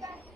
Gracias.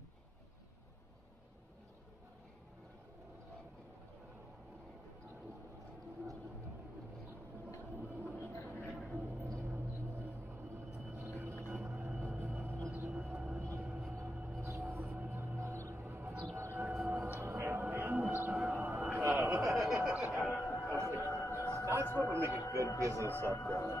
Business up there,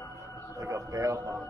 like a bail bond.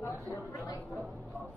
Wow,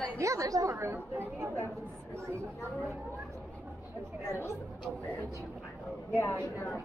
Yeah, there's more room. Yeah, I know.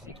Have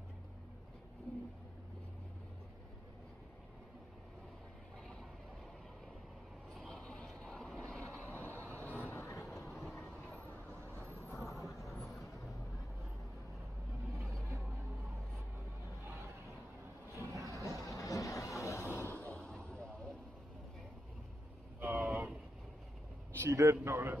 she did notice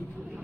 beautifully.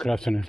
Good afternoon.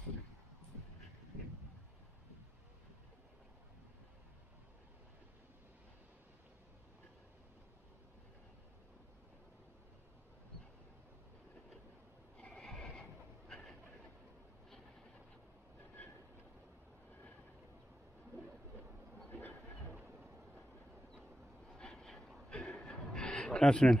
Afternoon.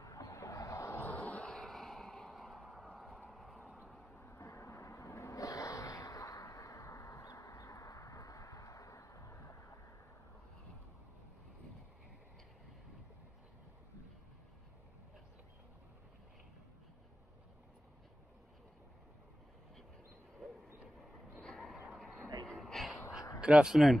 Good afternoon.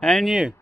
And you?